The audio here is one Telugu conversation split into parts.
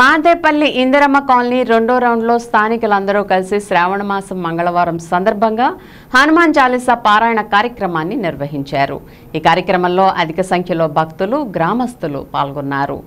మాదేపల్లి ఇందిరమ్మ కాలనీ రెండో రౌండ్లో స్థానికులందరూ కలిసి శ్రావణ మాసం మంగళవారం సందర్భంగా హనుమాన్ చాలీసా పారాయణ కార్యక్రమాన్ని నిర్వహించారు. ఈ కార్యక్రమంలో అధిక సంఖ్యలో భక్తులు గ్రామస్తులు పాల్గొన్నారు.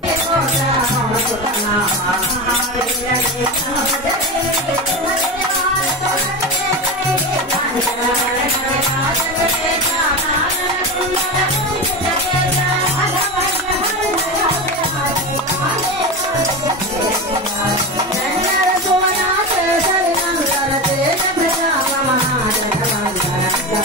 I'm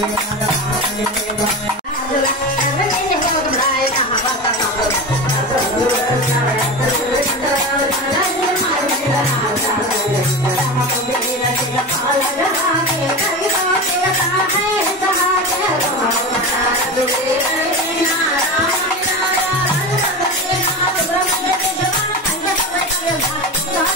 gonna go to the.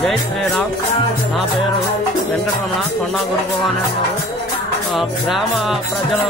జై శ్రీరామ్. నా పేరు వెంకటరమణ. కొండా గురుభవాని అంటారు ఆ, గ్రామ ప్రజల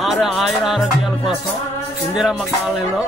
ఆరు ఆయుర ఆరోగ్యాల కోసం ఇందిరమ్మ కాలనీలో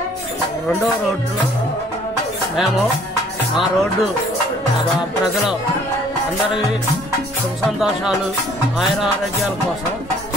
రెండో రోడ్డులో మేము ఆ రోడ్డు ప్రజలు అందరి సుఖ సంతోషాలు ఆయుర ఆరోగ్యాల కోసం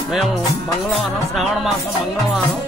మేము మంగళవారం శ్రావణ మాసం మంగళవారం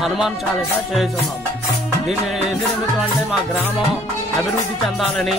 హనుమాన్ చాలీస చేస్తున్నాం దీన్ని ఎందుకు నిమిత్తం అంటే మా గ్రామం అభివృద్ధి చెందాలని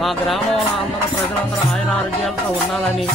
మా గ్రామంలో అందరూ ప్రజలందరూ ఆయన ఆరోగ్యాలతో ఉండాలని.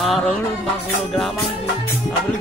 ఆ రోజు మాకు గ్రామానికి అభివృద్ధి